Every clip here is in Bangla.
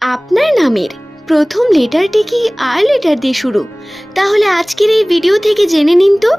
আপনার নামের প্রথম লেটারটি কি আর লেটার দিয়ে শুরু? তাহলে আজকের এই ভিডিও থেকে জেনে নিন তো।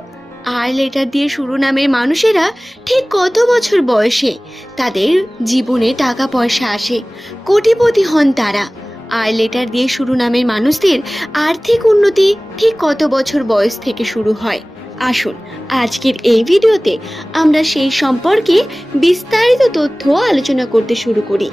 আর লেটার দিয়ে শুরু নামের মানুষেরা ঠিক কত বছর বয়সে? তাদের জীবনে টাকা পয়সা আসে, কোটিপতি হন তারা। আর লেটার দিয়ে শুরু নামের মানুষদের আর্থিক উন্নতি ঠিক কত বছর বয়স থেকে শুরু হয়? আসুন। আজকের এই ভিডিওতে আমরা সেই সম্পর্কে বিস্তারিত তথ্য আলোচনা করতে শুরু করি।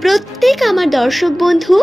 প্রত্যেক আমার দর্শক বন্ধু,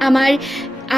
আমার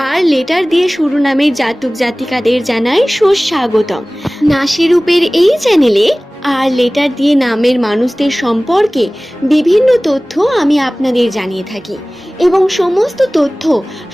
আর লেটার দিয়ে শুরু নামে জাতক জাতিকাদের জানাই সুস্বাগতম। নাসিরূপের এই চ্যানেলে আর লেটার দিয়ে নামের মানুষদের সম্পর্কে বিভিন্ন তথ্য আমি আপনাদের জানিয়ে থাকি এবং সমস্ত তথ্য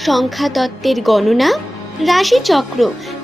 সংখ্যাতত্ত্বের গণনা, রাশিচক্র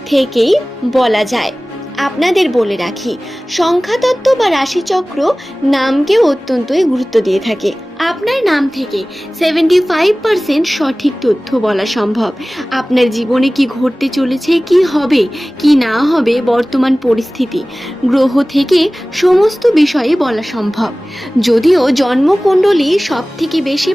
থেকেই বলা যায়। আপনাদের বলে রাখি, সংখ্যাতত্ত্ব বা রাশিচক্র নামকে অত্যন্তই গুরুত্ব দিয়ে থাকে। আপনার নাম থেকে সেভেন্টি ফাইভ পার্সেন্ট সঠিক তথ্য বলা সম্ভব। আপনার জীবনে কি ঘটতে চলেছে, কি হবে, কি না হবে বর্তমান পরিস্থিতি, গ্রহ থেকে সমস্ত বিষয়ে বলা সম্ভব। যদিও জন্মকুণ্ডলী সব থেকে বেশি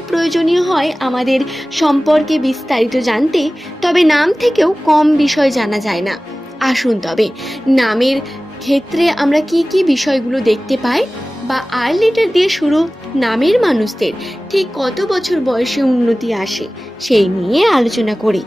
প্রয়োজনীয় হয় আমাদের সম্পর্কে বিস্তারিত জানতে, তবে নাম থেকেও কম বিষয় জানা যায় না। আসুন তবে, নামের ক্ষেত্রে আমরা কি কি বিষয়গুলো দেখতে পাই? বা আর লেটার দিয়ে শুরু নামের মানুষদের ঠিক কত বছর বয়সে উন্নতি আসে, সেই নিয়ে আলোচনা করি।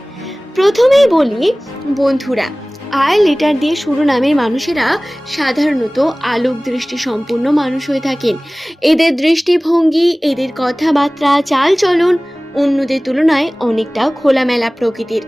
প্রথমেই বলি, বন্ধুরা আর লেটার দিয়ে শুরু নামের মানুষেরা সাধারণত আলোক দৃষ্টি সম্পূর্ণ মানুষ হয়ে থাকেন। এদের দৃষ্টিভঙ্গি, এদের কথাবার্তা, চালচলন অন্যদের তুলনায় অনেকটা খোলামেলা প্রকৃতির।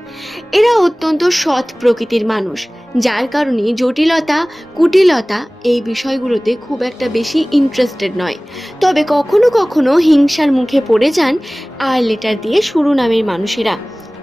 এরা অত্যন্ত সৎ প্রকৃতির মানুষ, যার কারণে জটিলতা, কুটিলতা এই বিষয়গুলোতে খুব একটা বেশি ইন্টারেস্টেড নয়। তবে কখনো কখনো হিংসার মুখে পড়ে যান আর লেটার দিয়ে শুরু নামের মানুষেরা।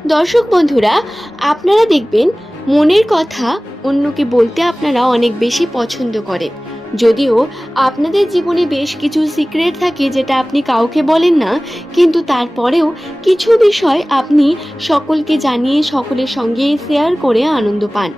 দর্শক বন্ধুরা, আপনারা দেখবেন মনের কথা অন্যকে বলতে আপনারা অনেক বেশি পছন্দ করেন। যদিও আপনাদের জীবনে বেশ কিছু সিক্রেট থাকে যেটা আপনি কাউকে বলেন না, কিন্তু তারপরেও কিছু বিষয় আপনি সকলকে জানিয়ে সকলের সঙ্গে শেয়ার করে আনন্দ পান।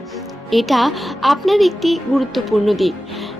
এটা আপনার একটি গুরুত্বপূর্ণ দিক।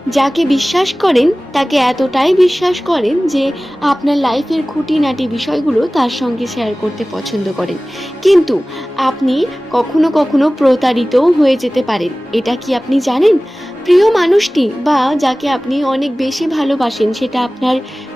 যাকে বিশ্বাস করেন, তাকে এতটাই বিশ্বাস করেন যে আপনার লাইফের খুঁটিনাটি বিষয়গুলো তার সঙ্গে শেয়ার করতে পছন্দ করেন। কিন্তু আপনি কখনো কখনো প্রতারিতও হয়ে যেতে পারেন। এটা কি আপনি জানেন? প্রিয় মানুষটি বা যাকে আপনি অনেক বেশি ভালোবাসেন, সেটা আপনার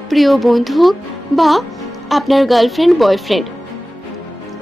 প্রিয় বন্ধু বা আপনার গার্লফ্রেন্ড বয়ফ্রেন্ড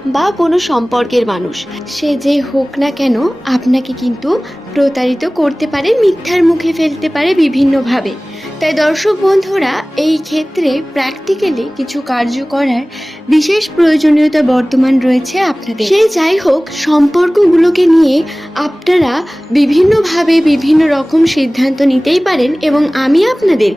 বা কোনো সম্পর্কের মানুষ। সে যে হোক না কেন, আপনাকে কিন্তু প্রতারিত করতে পারে, মিথ্যার মুখে ফেলতে পারে বিভিন্নভাবে। তাই দর্শক বন্ধুরা, এই ক্ষেত্রে প্র্যাকটিক্যালি কিছু কার্য করার বিশেষ প্রয়োজনীয়তা বর্তমান রয়েছে আপনাদের। সে যাই হোক, সম্পর্কগুলোকে নিয়ে আপনারা বিভিন্নভাবে বিভিন্ন রকম সিদ্ধান্ত নিতেই পারেন এবং আমি আপনাদের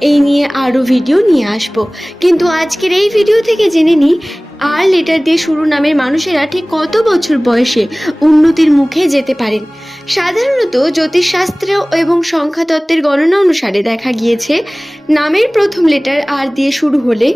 এই নিয়ে আরও ভিডিও নিয়ে আসব। কিন্তু আজকের এই ভিডিও থেকে জেনে নিই আর লেটার দিয়ে শুরু নামের মানুষেরা ঠিক কত বছর বয়সে উন্নতির মুখে যেতে পারেন? সাধারণত জ্যোতিষশাস্ত্র এবং সংখ্যাতত্ত্বের গণনা অনুসারে দেখা গিয়েছে, নামের প্রথম লেটার আর দিয়ে শুরু হলে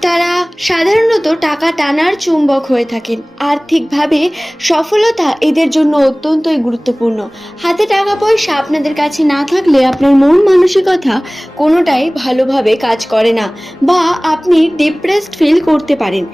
তারা সাধারণত টাকা টানার চুম্বক হয়ে থাকেন। আর্থিকভাবে সফলতা এদের জন্য অত্যন্তই গুরুত্বপূর্ণ। হাতে টাকা পয়সা আপনাদের কাছে না থাকলে আপনার মন মানসিকতা কোনোটাই ভালোভাবে কাজ করে না বা আপনি ডিপ্রেসড ফিল করতে পারেন।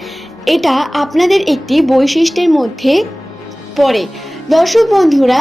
এটা আপনাদের একটি বৈশিষ্ট্যের মধ্যে পড়ে। দর্শক বন্ধুরা,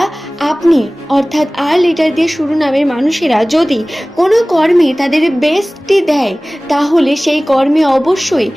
আপনি অর্থাৎ আর লিটার দিয়ে শুরু নামের মানুষেরা যদি কোনো কর্মে তাদের বেস্টটি দেয়, তাহলে সেই কর্মে অবশ্যই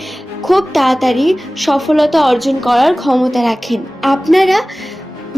খুব তাড়াতাড়ি সফলতা অর্জন করার ক্ষমতা রাখেন। আপনারা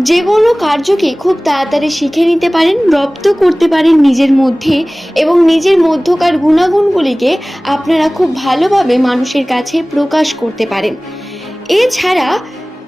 যে কোনো কার্যকে খুব তাড়াতাড়ি শিখে নিতে পারেন, রপ্ত করতে পারেন নিজের মধ্যে এবং নিজের মধ্যকার গুণাগুণগুলিকে আপনারা খুব ভালোভাবে মানুষের কাছে প্রকাশ করতে পারেন। এছাড়া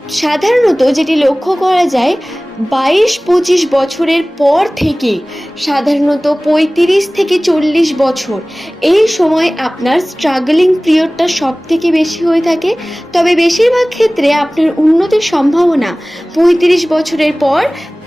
সাধারণত যেটি লক্ষ্য করা যায় বাইশ পঁচিশ বছরের পর থেকে সাধারণত পঁয়ত্রিশ থেকে চল্লিশ বছর। এই সময় আপনার স্ট্রাগলিং পিরিয়ডটা সব থেকে বেশি হয়ে থাকে। তবে বেশিরভাগ ক্ষেত্রে আপনার উন্নতির সম্ভাবনা পঁয়ত্রিশ বছরের পর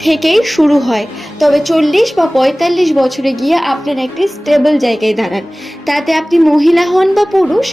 থেকেই শুরু হয়। তবে চল্লিশ বা পঁয়তাল্লিশ বছরে গিয়ে আপনার একটি স্টেবল জায়গায় দাঁড়ান। তাতে আপনি মহিলা হন বা পুরুষ,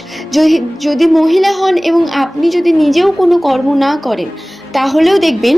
যদি মহিলা হন এবং আপনি যদি নিজেও কোনো কর্ম না করেন, তাহলেও দেখবেন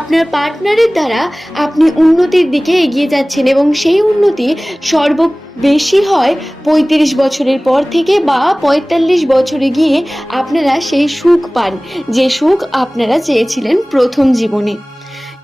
আপনার পার্টনারের দ্বারা আপনি উন্নতির দিকে এগিয়ে যাচ্ছেন এবং সেই উন্নতি সর্ব বেশি হয় পঁয়ত্রিশ বছরের পর থেকে বা পঁয়তাল্লিশ বছরে গিয়ে আপনারা সেই সুখ পান, যে সুখ আপনারা চেয়েছিলেন প্রথম জীবনে।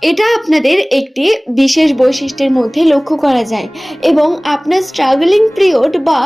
এটা আপনাদের একটি বিশেষ বৈশিষ্ট্যের মধ্যে লক্ষ্য করা যায় এবং আপনার স্ট্রাগলিং পিরিয়ড বা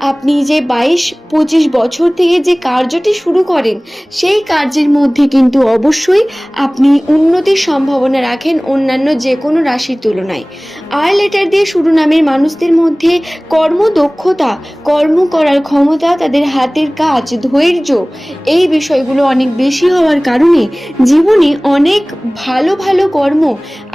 আপনি যে বাইশ, পঁচিশ বছর থেকে যে কার্যটি শুরু করেন, সেই কার্যের মধ্যে কিন্তু অবশ্যই আপনি উন্নতির সম্ভাবনা রাখেন অন্যান্য যে কোনো রাশির তুলনায়। আর লেটার দিয়ে শুরু নামের মানুষদের মধ্যে কর্মদক্ষতা, কর্ম করার ক্ষমতা, তাদের হাতের কাজ, ধৈর্য, এই বিষয়গুলো অনেক বেশি হওয়ার কারণে জীবনে অনেক ভালো ভালো কর্ম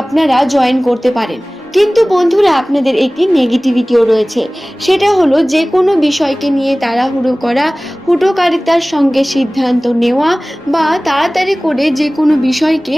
আপনারা জয়েন করতে পারেন। কিন্তু বন্ধুরা, আপনাদের একটি নেগেটিভিটিও রয়েছে। সেটা হলো যে কোনো বিষয়কে নিয়ে তাড়াহুড়ো করা, হুটোকারিতার সঙ্গে সিদ্ধান্ত নেওয়া বা তাড়াতাড়ি করে যে কোনো বিষয়কে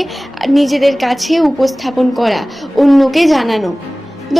নিজেদের কাছে উপস্থাপন করা, অন্যকে জানানো।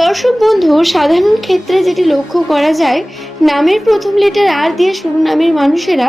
দর্শক বন্ধু, সাধারণ ক্ষেত্রে যেটি লক্ষ্য করা যায়, নামের প্রথম লেটার আর দিয়ে শুরু নামের মানুষেরা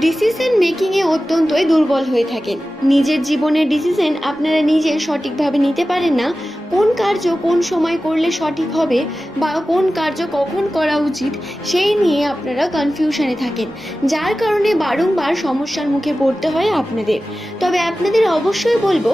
ডিসিশন মেকিংয়ে অত্যন্তই দুর্বল হয়ে থাকেন। নিজের জীবনের ডিসিশন আপনারা নিজে সঠিকভাবে নিতে পারেন না কোন কার্য কোন সময় করলে সঠিক হবে বা কোন কার্য কখন করা উচিত, সেই নিয়ে আপনারা কনফিউশনে থাকেন। যার কারণে বারংবার সমস্যার মুখে পড়তে হয় আপনাদের। তবে আপনাদের অবশ্যই বলব,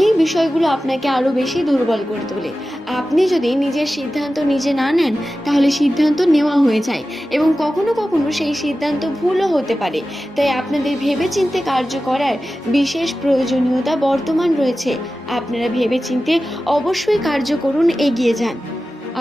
এই বিষয়গুলো আপনাকে আরও বেশি দুর্বল করে তোলে। আপনি যদি নিজের সিদ্ধান্ত নিজে না নেন, তাহলে সিদ্ধান্ত নেওয়া হয়ে যায় এবং কখনো কখনো সেই সিদ্ধান্ত ভুলও হতে পারে। তাই আপনাদের ভেবেচিন্তে কার্য করার বিশেষ প্রয়োজনীয়তা বর্তমান রয়েছে। আপনারা ভেবেচিন্তে অবশ্যই কার্য করুন, এগিয়ে যান।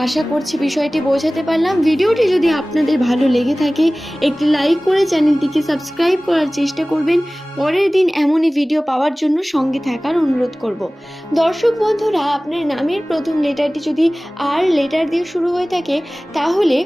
আশা করছি বিষয়টি বোঝাতে পারলাম। ভিডিওটি যদি আপনাদের ভালো লেগে থাকে, একটি লাইক করে চ্যানেলটিকে সাবস্ক্রাইব করার চেষ্টা করবেন। পরের দিন এমনই ভিডিও পাওয়ার জন্য সঙ্গে থাকার অনুরোধ করব। দর্শক বন্ধুরা, আপনার নামের প্রথম লেটারটি যদি আর লেটার দিয়ে শুরু হয়ে থাকে, তাহলে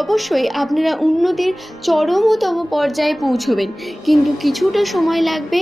অবশ্যই আপনারা উন্নতির চরমতম পর্যায়ে পৌঁছবেন। কিন্তু কিছুটা সময় লাগবে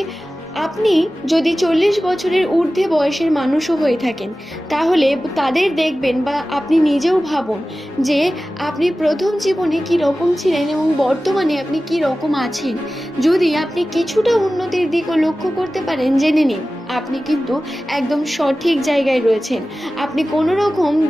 আপনি যদি চল্লিশ বছরের ঊর্ধ্বে বয়সের মানুষও হয়ে থাকেন, তাহলে তাদের দেখবেন বা আপনি নিজেও ভাবুন যে আপনি প্রথম জীবনে কি রকম ছিলেন এবং বর্তমানে আপনি কি রকম আছেন। যদি আপনি কিছুটা উন্নতির দিকও লক্ষ্য করতে পারেন, জেনে নিন, আপনি কিন্তু একদম সঠিক জায়গায় রয়েছেন। আপনি কোনো রকম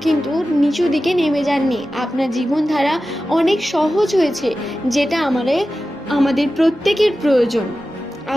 কিন্তু নিচু দিকে নেমে যাননি। আপনার জীবনধারা অনেক সহজ হয়েছে, যেটা আমাদের আমাদের প্রত্যেকের প্রয়োজন।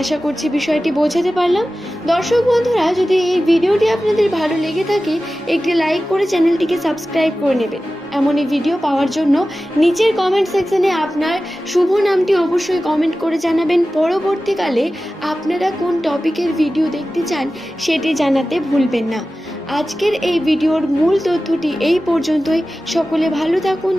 আশা করছি বিষয়টি বোঝাতে পারলাম। দর্শক বন্ধুরা, যদি এই ভিডিওটি আপনাদের ভালো লেগে থাকে, একটি লাইক করে চ্যানেলটিকে সাবস্ক্রাইব করে নেবেন। এমনই ভিডিও পাওয়ার জন্য নিচের কমেন্ট সেকশনে আপনার শুভ নামটি অবশ্যই কমেন্ট করে জানাবেন। পরবর্তীকালে আপনারা কোন টপিকের ভিডিও দেখতে চান, সেটি জানাতে ভুলবেন না। আজকের এই ভিডিওর মূল তথ্যটি এই পর্যন্তই। সকলে ভালো থাকুন,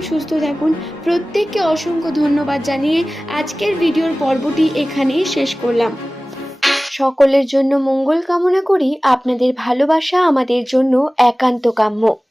সুস্থ থাকুন। প্রত্যেককে অসংখ্য ধন্যবাদ জানিয়ে আজকের ভিডিওর পর্বটি এখানেই শেষ করলাম। সকলের জন্য মঙ্গল কামনা করি। আপনাদের ভালোবাসা আমাদের জন্য একান্ত কাম্য।